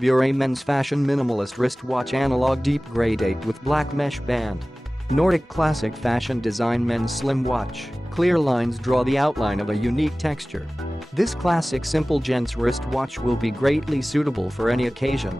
BUREI Men's Fashion Minimalist Wristwatch Analog Deep Grey Date with Black Mesh Band. Nordic Classic Fashion Design Men's Slim Watch. Clear lines draw the outline of a unique texture. This classic simple gents wristwatch will be greatly suitable for any occasion.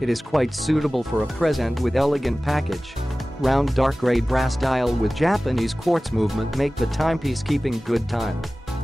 It is quite suitable for a present with elegant package. Round dark gray brass dial with Japanese quartz movement make the timepiece keeping good time.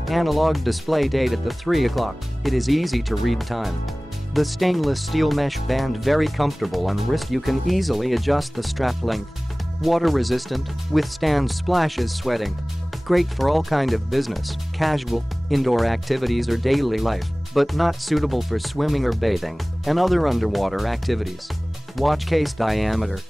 Analog display date at the 3 o'clock, it is easy to read time. The stainless steel mesh band very comfortable on wrist you can easily adjust the strap length. Water resistant, withstands splashes sweating. Great for all kind of business, casual, indoor activities or daily life, but not suitable for swimming or bathing and other underwater activities. Watch case diameter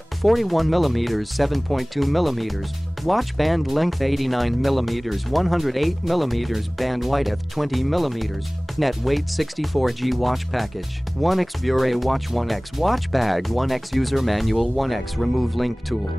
41mm 7.2mm Watch band length 89mm 108mm band width 20mm Net weight 64G watch package 1X BUREI watch 1X watch bag 1X user manual 1X remove link tool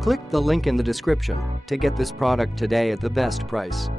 Click the link in the description to get this product today at the best price.